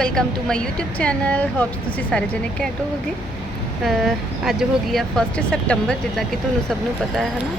Welcome to my YouTube channel hopes ਤੁਸੀਂ ਸਾਰੇ ਜਣੇ ਘੈਂਟ ਹੋਵੋਗੇ। ਅਹ ਅੱਜ ਹੋ ਗਈ ਆ 1 ਸਤੰਬਰ, ਜਿੱਦਾਂ ਕਿ ਤੁਹਾਨੂੰ ਸਭ ਨੂੰ ਪਤਾ ਹੈ ਹਨਾ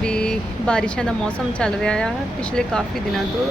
ਵੀ ਬਾਰਿਸ਼ਾਂ ਦਾ ਮੌਸਮ ਚੱਲ ਰਿਹਾ ਆ। ਪਿਛਲੇ ਕਾਫੀ ਦਿਨਾਂ ਤੋਂ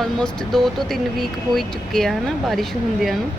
ਆਲਮੋਸਟ 2 ਤੋਂ 3 ਵੀਕ ਹੋ ਹੀ ਚੁੱਕੇ ਆ ਹਨਾ, ਬਾਰਿਸ਼ ਹੁੰਦਿਆਂ ਨੂੰ।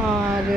ਔਰ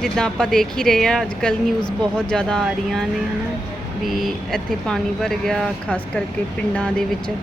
ਜਿੱਦਾਂ ਆਪਾਂ ਦੇਖ ਹੀ ਰਹੇ ਆ ਅੱਜ ਕੱਲ ਨਿਊਜ਼ ਬਹੁਤ ਜ਼ਿਆਦਾ ਆ ਰਹੀਆਂ ਨੇ ਹਨਾ, ਵੀ ਇੱਥੇ ਪਾਣੀ ਭਰ ਗਿਆ, ਖਾਸ ਕਰਕੇ ਪਿੰਡਾਂ ਦੇ ਵਿੱਚ।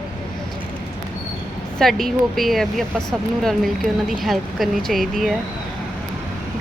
ਸਾਡੀ ਹੋਪ ਇਹ ਹੈ ਵੀ ਆਪਾਂ ਸਭ ਨੂੰ ਰਲ ਮਿਲ ਕੇ ਉਹਨਾਂ ਦੀ ਹੈਲਪ ਕਰਨੀ ਚਾਹੀਦੀ ਹੈ।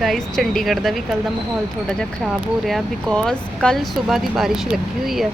ਗਾਇਸ ਚੰਡੀਗੜ੍ਹ ਦਾ ਵੀ ਕੱਲ ਦਾ ਮਾਹੌਲ ਥੋੜਾ ਜਿਹਾ ਖਰਾਬ ਹੋ ਰਿਹਾ ਬਿਕੋਜ਼ ਕੱਲ ਸਵੇਰ ਦੀ ਬਾਰਿਸ਼ ਲੱਗੀ ਹੋਈ ਹੈ।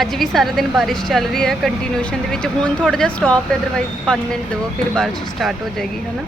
ਅੱਜ ਵੀ ਸਾਰਾ ਦਿਨ ਬਾਰਿਸ਼ ਚੱਲ ਰਹੀ ਹੈ ਕੰਟੀਨਿਊਸ਼ਨ ਦੇ ਵਿੱਚ। ਹੁਣ ਥੋੜਾ ਜਿਹਾ ਸਟਾਪ ਹੈ ਅਦਰਵਾਈਜ਼ 5 ਮਿੰਟ ਦਿਓ ਫਿਰ ਬਾਰਿਸ਼ ਸਟਾਰਟ ਹੋ ਜਾਏਗੀ, ਹਨਾ?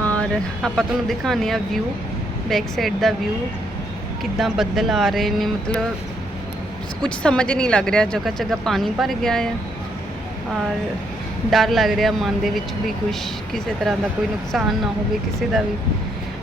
ਔਰ ਆਪਾਂ ਤੁਹਾਨੂੰ ਦਿਖਾਉਂਦੇ ਆ ਵਿਊ ਬੈਕ ਸਾਈਡ ਦਾ ਵਿਊ ਕਿੱਦਾਂ ਬੱਦਲ ਆ ਰਹੇ ਨੇ, ਮਤਲਬ ਕੁਝ ਸਮਝ ਨਹੀਂ ਲੱਗ ਰਿਹਾ ਜਗ੍ਹਾ ਜਗ੍ਹਾ ਪਾਣੀ ਭਰ ਗਿਆ ਹੈ ਔਰ ਡਰ ਲੱਗ ਰਿਹਾ ਮਨ ਦੇ ਵਿੱਚ ਵੀ ਕੁਝ ਕਿਸੇ ਤਰ੍ਹਾਂ ਦਾ ਕੋਈ ਨੁਕਸਾਨ ਨਾ ਹੋਵੇ, ਕਿਸੇ ਦਾ ਵੀ।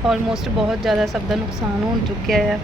ਆਲਮੋਸਟ ਬਹੁਤ ਜ਼ਿਆਦਾ ਸਭ ਦਾ ਨੁਕਸਾਨ ਹੋ ਚੁੱਕਿਆ ਹੈ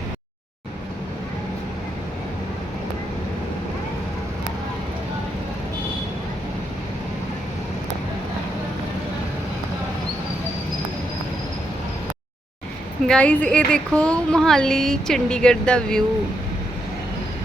ਗਾਈਜ਼ ਇਹ ਦੇਖੋ ਮੋਹਾਲੀ ਚੰਡੀਗੜ੍ਹ ਦਾ ਵਿਊ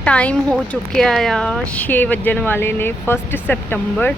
ਟਾਈਮ ਹੋ ਚੁੱਕਿਆ ਆ 6 ਵੱਜਣ ਵਾਲੇ ਨੇ 1 ਸਤੰਬਰ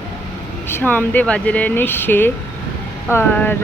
ਸ਼ਾਮ ਦੇ ਵੱਜ ਰਹੇ ਨੇ 6 ਔਰ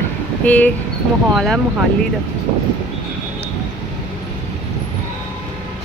ਇਹ ਮਾਹੌਲ ਆ ਮੋਹਾਲੀ ਦਾ।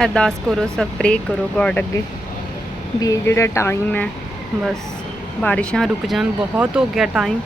ਅਰਦਾਸ ਕਰੋ, ਸਭ ਪ੍ਰੇ ਕਰੋ ਗੋਡ ਅੱਗੇ, ਵੀ ਇਹ ਜਿਹੜਾ ਟਾਈਮ ਹੈ, ਬਸ ਬਾਰਿਸ਼ਾਂ ਰੁਕ ਜਾਣ, ਬਹੁਤ ਹੋ ਗਿਆ ਟਾਈਮ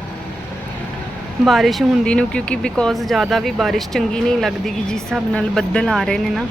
ਬਾਰਿਸ਼ ਹੁੰਦੀ ਨੂੰ ਕਿਉਂਕਿ ਬਿਕੋਜ਼ ਜ਼ਿਆਦਾ ਵੀ ਬਾਰਿਸ਼ ਚੰਗੀ ਨਹੀਂ ਲੱਗਦੀ ਕਿ ਜਿਸ ਹਿਸਾਬ ਨਾਲ ਬੱਦਲ ਆ ਰਹੇ ਨੇ ਨਾ।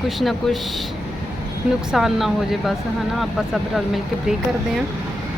ਕੁਛ ਨਾ ਕੁਛ ਨੁਕਸਾਨ ਨਾ ਹੋ ਜੇ ਬਸ, ਹਨਾ? ਆਪਾਂ ਸਭ ਰਲ ਮਿਲ ਕੇ ਪ੍ਰੇ ਕਰਦੇ ਆਂ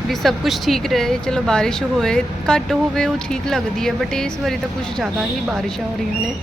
ਵੀ ਸਭ ਕੁਝ ਠੀਕ ਰਹੇ। ਚਲੋ ਬਾਰਿਸ਼ ਹੋਏ, ਘੱਟ ਹੋਵੇ ਉਹ ਠੀਕ ਲੱਗਦੀ ਹੈ ਬਟ ਇਸ ਵਾਰੀ ਤਾਂ ਕੁਝ ਜ਼ਿਆਦਾ ਹੀ ਬਾਰਿਸ਼ਾਂ ਹੋ ਰਹੀਆਂ ਨੇ।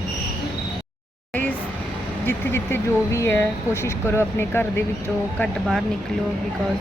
ਜਿੱਥੇ ਜਿੱਥੇ ਜੋ ਵੀ ਹੈ, ਕੋਸ਼ਿਸ਼ ਕਰੋ ਆਪਣੇ ਘਰ ਦੇ ਵਿੱਚੋਂ ਘੱਟ ਬਾਹਰ ਨਿਕਲੋ ਬਿਕੋਜ਼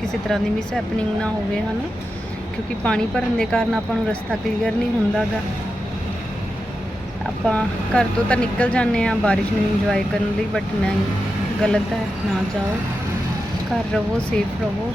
ਕਿਸੇ ਤਰ੍ਹਾਂ ਦੀ ਮਿਸ ਹੈਪਨਿੰਗ ਨਾ ਹੋਵੇ, ਹਨਾ? ਕਿਉਂਕਿ ਪਾਣੀ ਭਰਨ ਦੇ ਕਾਰਨ ਆਪਾਂ ਨੂੰ ਰਸਤਾ ਕਲੀਅਰ ਨਹੀਂ ਹੁੰਦਾਗਾ। ਆਪਾਂ ਘਰ ਤੋਂ ਤਾਂ ਨਿਕਲ ਜਾਂਦੇ ਆ ਬਾਰਿਸ਼ ਨੂੰ ਇੰਜੋਏ ਕਰਨ ਲਈ ਬਟ ਨਹੀਂ, ਗਲਤ ਹੈ, ਨਾ ਜਾਓ। ਘਰ ਰਹੋ ਸੇਫ ਰਹੋ,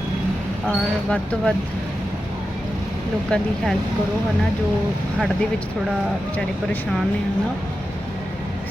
ਔਰ ਵੱਧ ਤੋਂ ਵੱਧ ਲੋਕਾਂ ਦੀ ਹੈਲਪ ਕਰੋ, ਹਨਾ, ਜੋ ਹੜ੍ਹ ਦੇ ਵਿੱਚ ਥੋੜਾ ਵਿਚਾਰੇ ਪਰੇਸ਼ਾਨ ਨੇ, ਹਨਾ।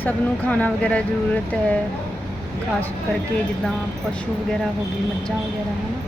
ਸਭ ਨੂੰ ਖਾਣਾ ਵਗੈਰਾ ਜ਼ਰੂਰਤ ਹੈ, ਖਾਸ ਕਰਕੇ ਜਿੱਦਾਂ ਪਸ਼ੂ ਵਗੈਰਾ ਹੋ ਗਏ, ਮੱਝਾਂ ਵਗੈਰਾ, ਹਨਾ।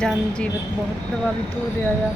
ਜਨ ਜੀਵਨ ਬਹੁਤ ਪ੍ਰਭਾਵਿਤ ਹੋ ਰਿਹਾ ਆ।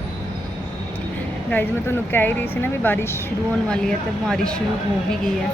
ਗਾਇਜ਼ ਮੈਂ ਤੁਹਾਨੂੰ ਕਹਿ ਹੀ ਰਹੀ ਸੀ ਨਾ ਵੀ ਬਾਰਿਸ਼ ਸ਼ੁਰੂ ਹੋਣ ਵਾਲੀ ਹੈ ਤੇ ਬਾਰਿਸ਼ ਸ਼ੁਰੂ ਹੋ ਵੀ ਗਈ ਹੈ।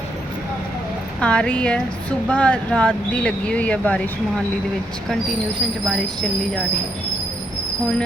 ਆ ਰਹੀ ਹੈ। ਸਵੇਰ ਰਾਤ ਦੀ ਲੱਗੀ ਹੋਈ ਹੈ ਬਾਰਿਸ਼ ਮੋਹਾਲੀ ਦੇ ਵਿੱਚ। ਕੰਟੀਨਿਊਸ਼ਨ ਚ ਬਾਰਿਸ਼ ਚੱਲੀ ਜਾ ਰਹੀ ਹੈ। ਹੁਣ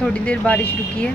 ਥੋੜੀ ਦੇਰ ਬਾਰਿਸ਼ ਰੁਕੀ ਹੈ।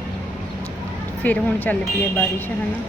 ਫਿਰ ਹੁਣ ਚੱਲ ਪਈ ਹੈ ਬਾਰਿਸ਼ ਹੈ ਨਾ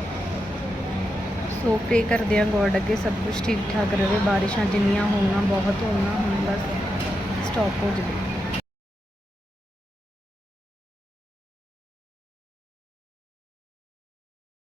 ਸੋ ਪ੍ਰੇ ਕਰਦੇ ਹਾਂ ਗੋਡ ਅੱਗੇ ਸਭ ਕੁਝ ਠੀਕ ਠਾਕ ਰਹੇ। ਬਾਰਿਸ਼ਾਂ ਜਿੰਨੀਆਂ ਹੋਣਾ ਬਹੁਤ ਹੋਣਾ ਹੁਣ ਬਸ ਸਟਾਪ ਹੋ ਜਾਵੇ।